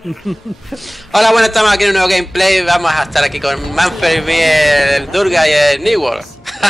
Hola, bueno, estamos aquí en un nuevo gameplay. Vamos a estar aquí con Manfred, el Durga y el Newell.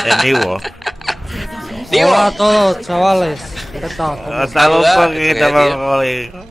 El Niwo. Hola a todos, chavales. ¿Qué tal? ¿Cómo Estaba un poquito más jodido.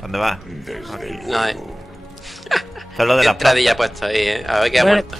¿Dónde va? No, eh. Esto es lo de la entradilla puesto ahí, eh. A ver qué ha muerto.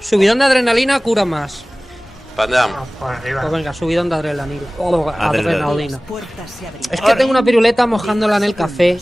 Subidón de adrenalina cura más. ¿Para dónde vamos? Arriba. Pues venga, subidón de adrenalina. Oh, Adrenalina. Es que tengo una piruleta mojándola en el café.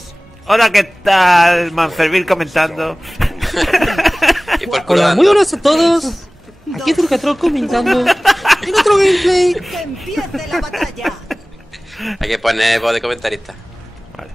Hola, ¿qué tal? Manfervil comentando. Hola, muy buenas a todos. Aquí Turcatrol comentando en otro gameplay. Que empiece la batalla. Hay que poner voz de comentarista. Vale.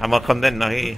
Vamos a escondernos y.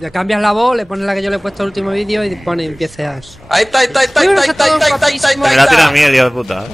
Le cambias la voz, le pones la que yo le he puesto el último vídeo y pone empiezas. Ahí está, ahí está, ahí está, ahí está, ahí está, ahí está, ahí está, ahí todos, está, Me la tira a mí, Dios de puta.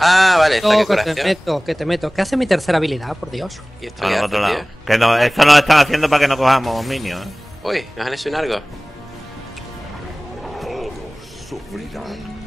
Ah, vale, esta que Oh, que te meto, que te meto. ¿Qué hace mi tercera habilidad, por Dios? Y esto hace, otro lado. tío? Que no, esto nos lo están haciendo para que no cojamos minions. ¿eh? Uy, nos han hecho un algo.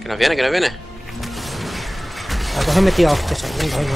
Que nos viene, que nos viene. La cosa metido a venga, venga.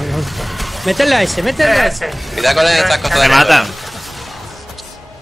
Métele a ese, métele a ese. Cuidado con estas cosas de matan.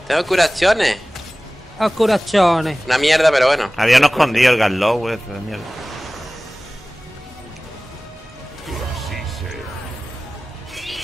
Tengo curaciones. A curachones. Una mierda, pero bueno. Había uno escondido el Garlow, ese de mierda.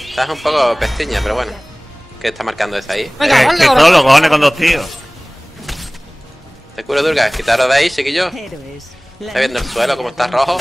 Estás un poco pestiña, pero bueno. ¿Qué está marcando esa ahí? Venga, Eh, dale que ahora. solo cojones con dos tíos. Te curo, Durga. Quitaros de ahí, chiquillo. Está viendo el suelo, cómo está rojo.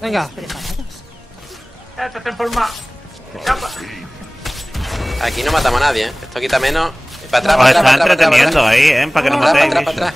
Venga. transforma. Aquí no matamos a nadie, ¿eh? Esto quita menos. Y para atrás, para atrás, para atrás, para entreteniendo atrás. ahí, ¿eh? Para que no matéis. para atrás, para atrás.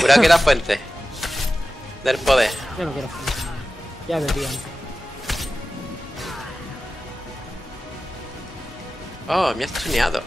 Cura aquí la fuente. Del poder. Yo no quiero. Ya verían. Oh, me has tuneado.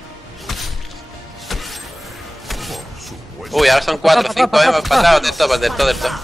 Uy, ahora son 4 o 5, ¿eh? Para atrás, del todo, del todo, del culo.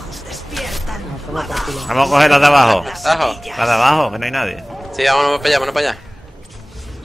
Vamos a coger los de abajo. Abajo. La de abajo, que no hay nadie. Sí, vámonos para allá, vámonos para allá.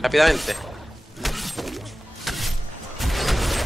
Rápidamente.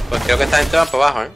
Pues creo que esta gente va para abajo, ¿eh?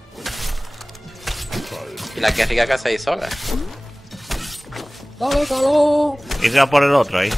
Y la que rica que hace ahí sola. Dale, calor. Y se va por el otro ahí.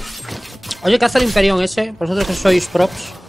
Oye, ¿qué hace el Imperión ese? Vosotros que sois props.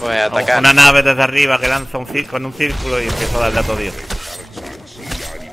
Pues atacar. Una nave desde arriba que lanza un círculo en un círculo y empieza a darle a todo Dios.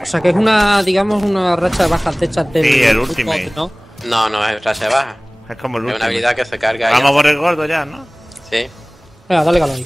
O sea, que es una, digamos, una racha de bajas hechas del. Sí, el bot, ¿no? No, no, es racha baja. Es como el Es último. una habilidad que se carga ahí. Vamos por el gordo ya, ¿no? Sí. Venga, dale calor ahí.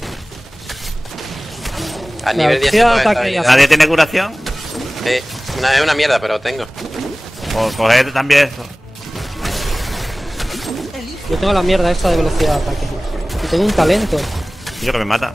A nivel 10 velocidad se de puede ataque y esta ¿Nadie tiene curación? Sí. Una, es una mierda, pero tengo. O coger también eso. Yo tengo la mierda esta de velocidad de ataque. Y tengo un talento. Yo que me mata.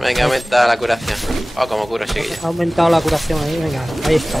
Venga, aumenta la curación. Oh, como curo, chiquillo. Ha aumentado la curación ahí, venga, ahí está.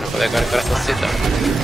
No puede coger corazoncito.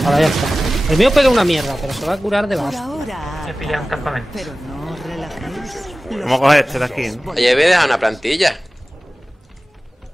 Ahora ya está. El mío pega una mierda, pero se va a curar de base. ahora. Me pillan un campamento. Pero no relajéis. Vamos a coger este de aquí. ¿no? Oye, voy a dejar una plantilla.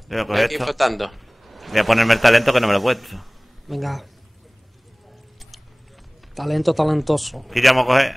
Voy a Estoy coger esto. Voy a ponerme el talento que no me lo he puesto. Venga. Talento talentoso. Y ya vamos a coger.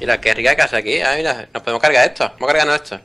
Mira, qué rica casa aquí. Ah, mira, nos podemos cargar esto. Vamos a cargarnos esto.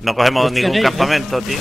No cogemos Hostia, ningún ¿eh? campamento, tío.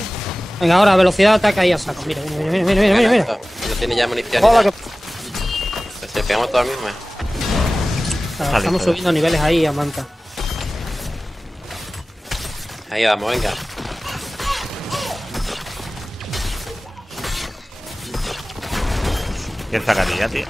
Venga, ahora velocidad de ataque ahí a saco. Mira, mira, mira, mira, mira, mira, mira. No tiene ya munición. Hola, que... nada. Pues pegamos todo al mismo. eh. Claro, Estamos subiendo niveles ahí a manta. Ahí vamos, venga. ¿Quién sacaría, tío?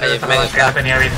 Ahí en estaba- medio que está. no tenía vida.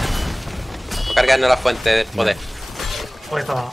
Cargarnos la fuente del poder. Pues todo.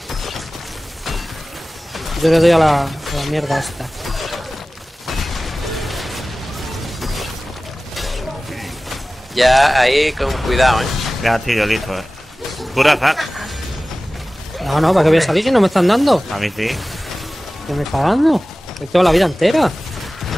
Yo le doy a la, a la mierda esta. Ya ahí con cuidado, eh. Ya yo listo, eh. Zack. No, no, ¿para qué voy a salir si no me están dando? A mí sí. ¿Qué me está dando? Que tengo la vida entera. No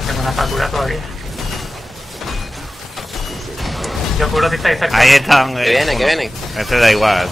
tengo una factura todavía. Yo curo si estáis cerca. Ahí están. eh, Que vienen, que vienen. Este da igual.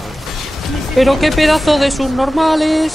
Pero qué pedazo de subnormales.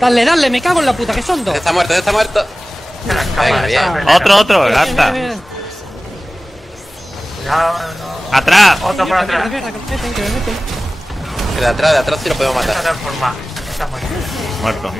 Dale, dale, me cago en la puta, que son dos. Está muerto, está muerto. Venga, bien. Otro, otro, mira. Cuidado, no. Atrás. Otro por atrás. de atrás, de atrás sí lo podemos matar. Está muerto. Muerto.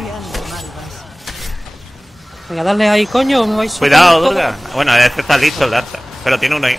Venga, dale ahí, coño. Me vais Cuidado. Durga. Bueno, este está listo el Darta. Pero tiene uno ahí.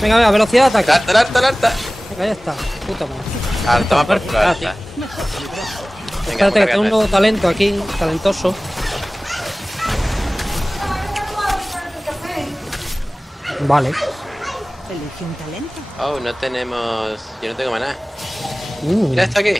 Venga, venga, velocidad de ataque. ¡Larta, larta, larta! Venga, ya está. Puta madre. Por culo, Ah. Venga, Espérate que por tengo un nuevo talento aquí, talentoso. Vale. Elige un talento. Oh, no tenemos... Yo no tengo maná. Uh, Mira esto aquí.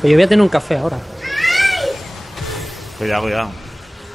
pues yo voy a tener un café ahora. Cuidado, cuidado.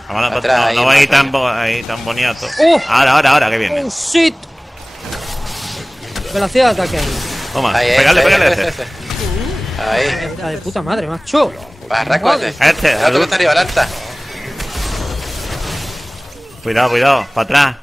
Atrás, no, ahí, no va ahí tan, bo- ahí tan boniato. ¡Oh! Ahora, ahora, ahora, que viene. ¡Oh, shit! Velocidad de ataque ahí. Toma, Ahí, ese, ese. ese. Ahí. La de puta madre, macho. Barraco ese. Este, El otro que está arriba, larta. Cuidado, cuidado, para atrás.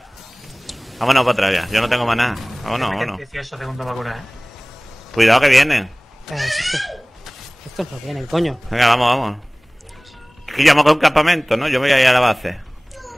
Vámonos para atrás ya. Yo no tengo más nada. Vámonos, vámonos. 18 segundos para curar, eh. Cuidado que vienen. Eh, esto- Estos no vienen, coño. Venga, vamos, vamos. Aquí llamo con un campamento, ¿no? Yo voy a ir a la base.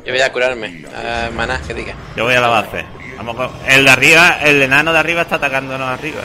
Yo voy a curarme. Ah, maná, que diga. Yo voy a la base. Vamos con... El de arriba, el enano de arriba está atacándonos arriba.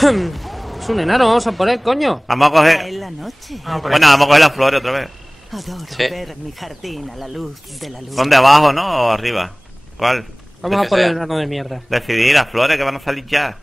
Es un enano, vamos a poner, coño. Vamos a coger. En la noche. Vamos por Bueno, vamos a coger las flores otra vez. Adoro Sí. ver mi jardín a la luz de la luz. ¿Dónde abajo, no? ¿O arriba? ¿Cuál? Vamos a por el sea. enano de mierda. Decidir las flores que van a salir ya.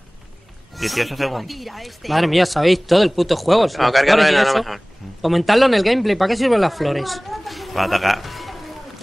18 segundos. Madre mía, sabéis todo el puto juego. A el enano eso. mejor. Comentarlo en el gameplay. ¿Para qué sirven las flores? Va a atacar.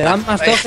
Te dan más dos.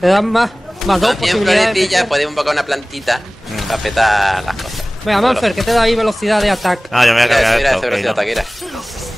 Te dan más, más dos posibilidades. de florecillas, meter. podemos invocar una plantita para petar las cosas. Venga, Manfer, que te da ahí velocidad de ataque. Ah, yo me voy a Mira, cargar mira, esto. ok, velocidad no. ataquera.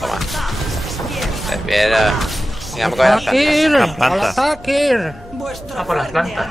Toma. Espera. Venga, vamos a coger las plantas. Takir. Ah, por las plantas.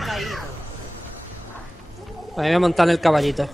Me voy a montar en el caballito.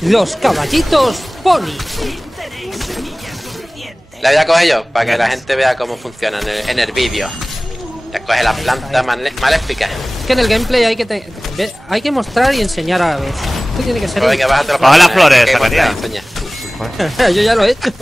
Los caballitos pony. La voy a coger yo, para que la gente vea cómo funciona en el, en el vídeo. Ya coge las plantas male- maléficas. Es que en el gameplay hay que te- ve- hay que mostrar y enseñar a la vez. Esto tiene que ser. Coge las flores, que enseñar. Yo ya lo he hecho.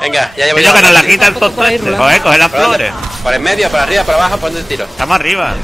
Venga, ya llevo Que yo que nos la quita el rulando. Coge, coge las flores. Por el medio, por arriba, por abajo, ¿por dónde tiro? Estamos arriba.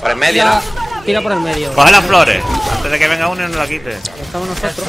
Por el medio, Tira, ¿no? tira por el medio. Coge las flores. Antes de que venga uno y nos la quite. Estamos nosotros.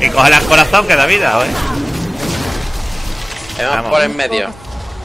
Y coge el corazón que da vida, ¿eh? Vamos Vamos. por el medio.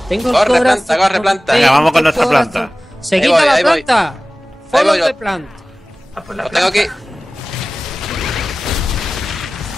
Tengo Corre, corazón, planta, corre, planta. Venga, vamos con nuestra corazón. planta. Se Ahí quita voy, la ahí planta. Follow voy yo. the plant. Ah, pues la Lo tengo planta. aquí.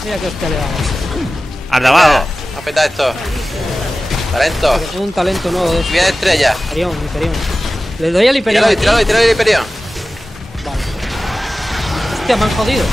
Mira que hostia le damos. Al de abajo. Vamos a petar esto. Talento. Tengo un talento nuevo de Lluvia de estrella. Hyperion, Hyperion. Le doy al Hyperion. Tíralo, tíralo, tíralo el Hyperion. Hostia, me han jodido.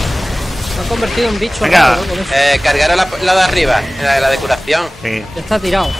Me han convertido en bicho. Venga. loco. Eh, cargar la, la de arriba, la, la de curación. Sí. Ya está tirado.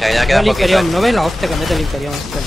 Ya, ya queda el poquito. Hyperion, ¿no ves la hostia que mete el Hyperion? este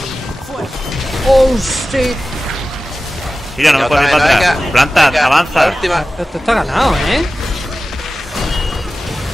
Oh shit. Yo no me Yo puedo ir también, para atrás. Planta, La avanza. última. Esto está ganado, ¿eh?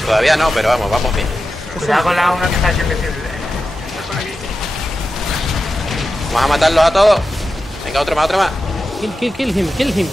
Todavía no, pero vamos, vamos bien. Cuidado con la una que está invisible. Vamos a matarlos a todos. Venga, otro más, otro más. Kill, kill, kill him, kill him.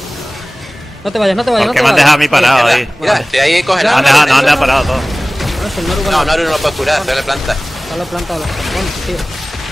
No te vayas, no te vayas, no Porque te me han dejado a mí parado ahí. Mira, estoy ahí, coge No dejado, no han dejado parado todo. No, el Noru No, la- no, no lo puedo curar, se le planta. Dale planta de los cojones, tío.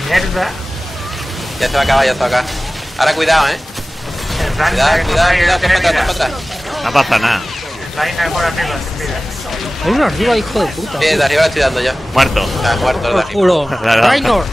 Mierda. Ya se va a acabar, ya se va a acabar. Ahora cuidado, eh. Cuidado, cuidado, cuidado, no para atrás, para atrás. No pasa nada. Hay uno arriba, hijo de puta. Sí, de arriba le estoy dando yo. Muerto. Está muerto de Por arriba. Rainor.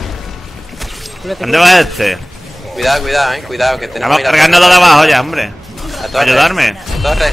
¿Dónde va este? Cuidado, cuidado, eh. Cuidado, que tenemos Vamos cargando de abajo ya, hombre. A torre. Ayudarme. Torre.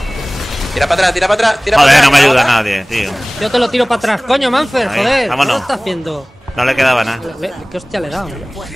Tira para atrás, tira para atrás, tira Joder, para no me atrás. ayuda nadie, tío. Yo te lo tiro para atrás. Coño, Manfer, Ahí, joder. vámonos. ¿Qué estás haciendo? No le quedaba nada. Le- ¿Qué hostia le he dado?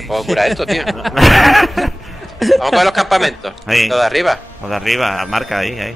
Puedo curar esto, tío. Vamos a coger los campamentos. Ahí. Los de arriba. Los de arriba, marca ahí, ahí.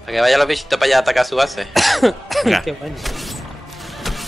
Para que vayan los bichitos para allá a atacar su base. Qué bueno.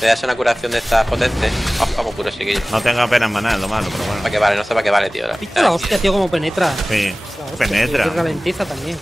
Te das una curación de estas potentes. Oh, vamos puro chiquillo. No tengo apenas maná, es lo malo, pero ¿Para bueno. qué vale? No sé para qué vale, tío. La ¿Viste la hostia, tío, cómo penetra? Sí. Hostia, Penetra. tío, Y ralentiza también.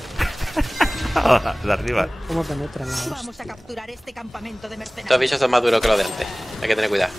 de arriba. Cómo penetra, no. Vamos a capturar este campamento de Estos mercenarios. bichos son más duros que los de antes. Hay que tener cuidado.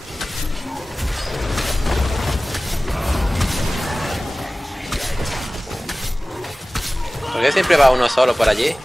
¿Por qué siempre va uno solo por allí?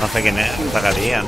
No sé quién es, sacaría.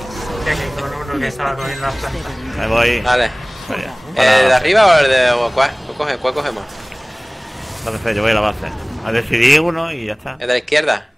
Estoy aquí con uno que estaba cogiendo las plantas. Me voy. Vale. ¿El de arriba o el de o cuál? ¿Cuál, coge- cuál cogemos? Yo voy a la base. A decidir uno y ya está. ¿El de la izquierda?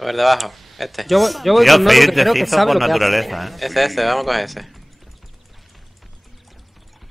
¿O el de abajo? Este. Yo, voy- yo voy Tío, con Noru, que creo que sabe por lo que hace. naturaleza, ¿eh? Ese, ese, vamos con ese.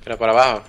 Pero por abajo.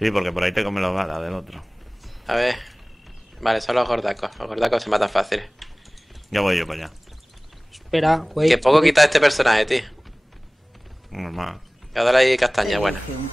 Sí, porque por ahí te come los balas del otro. A ver. Vale, son los gordacos. Los gordacos se matan fácil. Ya voy yo para allá. Espera, güey. Que poco quita este personaje, tío. Normal. Ya dale ahí castaña, buena. Un.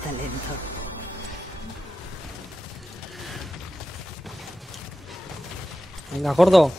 Venga, gordo.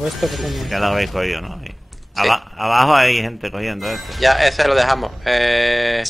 O esto que coño. Ya lo habéis cogido, ¿no? Aba- abajo hay gente cogiendo este. Ya, ese lo dejamos. Eh,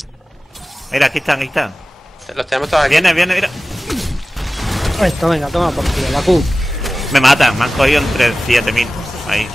Mira, aquí están, aquí están. los tenemos todos aquí. Viene, viene, mira. Esto, venga, toma por culo, la Q. Me matan, me han cogido entre 7000. Ahí.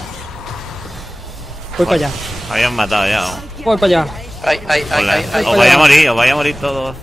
Voy para allá. Habían matado ya. ¿o? Voy para allá. Ay, ay, ay, Hola. ay, ay. Os vais a morir, os vais a morir todos.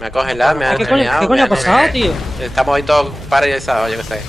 Me cogen la, me han ¿Qué coño, ¿qué coño me ha pasado, tío? Estamos ahí todos paralizados, yo qué sé.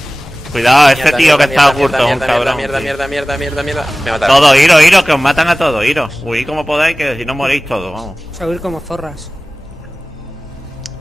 Cuidado, ese Mierda, tío que está mierda, oculto un mierda, cabrón. Mierda, mierda, mierda, mierda, mierda, Me mataron. Todos, iros, iros, que os matan a todos, iros. Huid como podáis, que si no morís todos, vamos. A huir como zorras.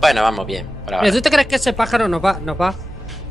Bueno, vamos bien. Mira, ¿tú te crees que ese pájaro nos va, nos va?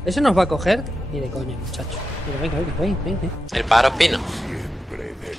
¿Eso nos va a coger? Ni de coño, muchacho. Mira, venga, venga, venga, venga. El pájaro espino.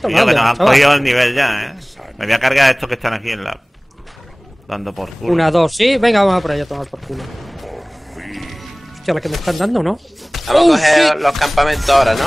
Tío, que nos han cogido el nivel ya, eh. Me voy a cargar a estos que están aquí en la. Dando por culo. Una, dos, sí. Venga, vamos a por allá a tomar por culo. Hostia, la que me están dando, ¿no? Vamos Oh, a coger shit. los campamentos ahora, ¿no?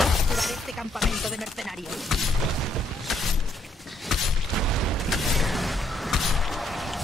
Este campamento de mercenarios.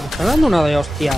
Me están dando una de hostias.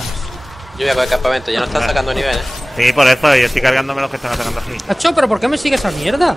Yo voy a coger campamento, ya no están sacando niveles. Sí, por eso yo estoy cargándome los que están atacando aquí. Hacho, ¿pero por qué me sigue esa mierda?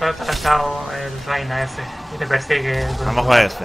Está atrasado el Reina ese y te persigue. el- Vamos con este.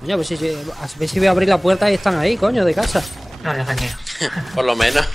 Coño, a ver si, a ver si voy a abrir la puerta y están ahí, coño, de casa. No, ya dañé. Por lo menos.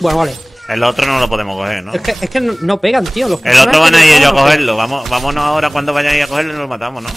Bueno, vale. El otro no lo podemos coger, ¿no? Es que, es que no, no pegan, tío. Los El otro van a ir ellos a cogerlo. Vamos, vámonos ahora cuando vayan a ir a cogerlo y lo matamos, ¿no?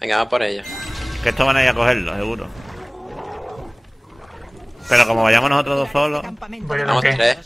Venga, vamos por ellos. Que estos van a ir a cogerlo, seguro. Pero como vayamos nosotros dos solos.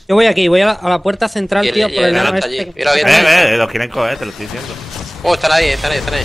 Yo voy aquí, voy a la, a la puerta central, Y el- tío, y por el allí. este. Mira, Eh, eh, los quieren coger, te lo estoy diciendo. Oh, están ahí, están ahí, están ahí.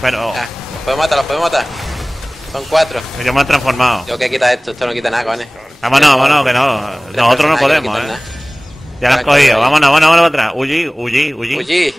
Pero Ah, los podemos matar, los podemos matar. Son cuatro. yo me he transformado. Yo que quita esto, esto no quita nada, cojones. Vámonos, vámonos, que no. Nosotros no podemos, eh. Ya lo han coge cogido. Vámonos, vámonos, vámonos para atrás. Huyi, huyi, huyi. Uy, ¡Sí!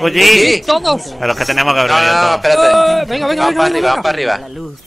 Uyi. ¡Todos! A los que tenemos que No, abrir no, no, todos. espérate. Eh, venga, venga, vamos venga, para venga, arriba, vamos para arriba.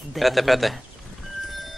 Espérate, espérate.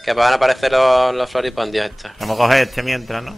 Que van a aparecer los, los floripondios estos. Vamos a coger este mientras, ¿no?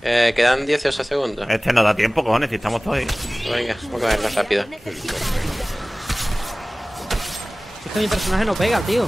Eh, quedan 18 segundos. Este no da tiempo, cojones, si estamos todos ahí. Venga, vamos a cogerlo rápido. Es que mi personaje no pega, tío.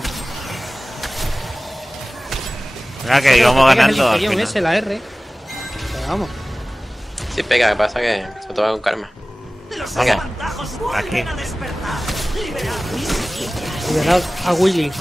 Venga, que íbamos que el ganando. al final. ese, la R. Pero vamos. Sí, pega, que pasa que se toma con karma. Vamos. Aquí. Liberad a Willy.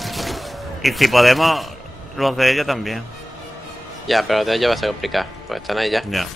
Y si podemos, los de ellos también. Ya, pero de ellos va a ser complicado. Pues están ahí ya. Ya.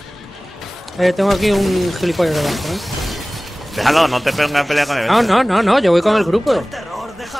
Eh, tengo aquí un gilipollas debajo, ¿eh? Déjalo, no te pongas a pelear con él. No, no, no, no, yo voy con el grupo.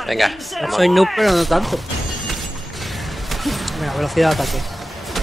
Venga, vamos. Soy noob, pero no tanto. Venga, velocidad de ataque.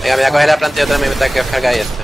Venga, voy a coger la planta y otra mientras que os cargáis esto.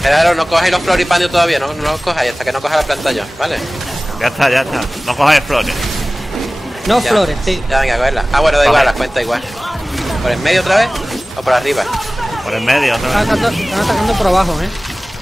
Claro, no cojáis los floripandios todavía, no, no los cojáis hasta que no coja la planta yo, ¿vale? Ya está, ya está. No cojas flores. No Ya. flores, sí. Ya, venga, cogerla. Ah, bueno, da igual, las cuenta igual. ¿Por el medio otra vez? ¿O por arriba? Por el medio, otra Están vez. atacando, están atacando por abajo, ¿eh?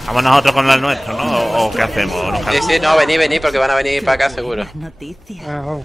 Vamos nosotros con el nuestro, ¿no? ¿O, o qué hacemos? ¿O nos Sí, sí, no, vení, vení, porque van a venir para acá seguro. noticia. Ah, vamos.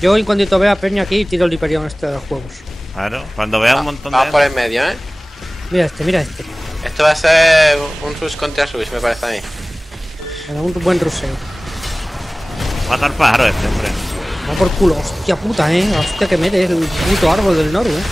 Yo, en cuanto vea a Peña aquí, tiro el Hyperion este de los juegos. Claro, cuando vea un montón Vamos por de. el medio, ¿eh? Mira este, mira este. Esto va a ser un rush contra rush, me parece a mí. Da un buen ruseo. Mata al pájaro este, hombre. Va por culo. Hostia puta, eh. Hostia que mete el puto árbol del norte, eh.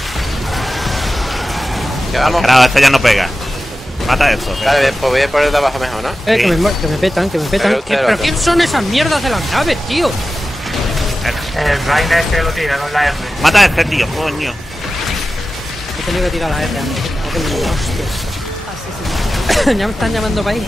Que vamos. Carajo, este ya no pega. Mata eso. que- Vale, pues voy a el de abajo mejor, ¿no? Eh, Sí. que, me, que me petan, que me petan. Pero ¿Qué- usted ¿Pero lo quién son esas mierdas de las naves, tío? El Reina este lo tira con la R. Mata a este tío, coño. He tenido que tirar la R antes. Hostia. ya me están llamando para ahí.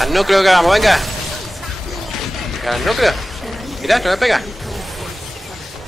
Al núcleo que vamos, venga. Al núcleo. Mira, no le pega.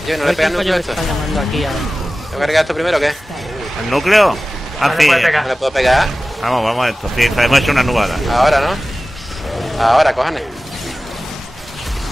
Yo, no le pega al núcleo me esto. está llamando aquí. ¿Tengo que cargar esto primero o qué? ¿El núcleo? Ah, No le sí. No le puedo pegar. Vamos, vamos a esto. Sí, hemos hecho una nubada. Ahora, ¿no? Ahora, cojones.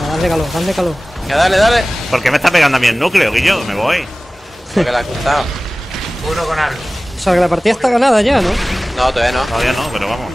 Ah, Dale calor, dale calor. Ya, dale, dale. ¿Por qué me está pegando a mí el núcleo, Guillo? Me voy. Porque le ha gustado. Uno con algo. O sea, que la partida está ganada ya, ¿no? No, todavía no. Todavía no, pero vamos.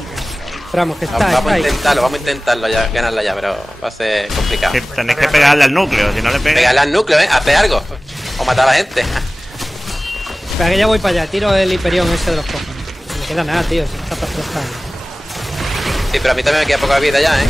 Esperamos que está, Vamos, está a intentarlo, vamos a intentarlo ya, ganarla ya, pero va a ser complicado. Que tenéis que pegarle al núcleo, si no le pegáis. Pegarle al núcleo, ¿eh? Hacer algo. O matar a la gente. Espera que ya voy para allá, tiro el Hyperion ese de los cojones. No me queda nada, tío, si está. Sí, pero a mí también me queda poca vida ya, ¿eh?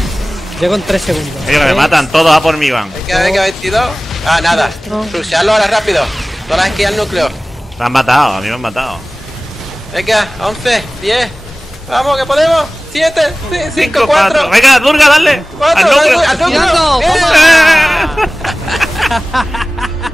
Llego en 3 segundos. Ellos me matan todos a por mí van. Venga, venga, 22. Ah, nada. Rushearlo ahora rápido. Todas las esquías al núcleo. Me han matado, a mí me han matado. Venga, 11, 10. Vamos, que podemos. 7, 5, 4. Venga, Durga, dale. 4, al núcleo. al núcleo. ¡Tirando! Bien.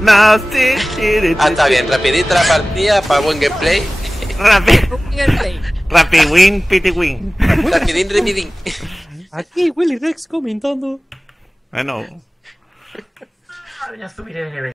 Nasty. Ah, está bien, rapidita la partida para buen gameplay. Rapid. Rapid win, pity win. Rapidín, rapidín. Aquí Willy Rex comentando. Bueno, Ah, Ya subiré.